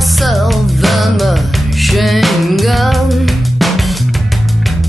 myself a machine gun.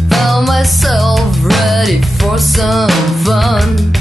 Found myself ready for some fun.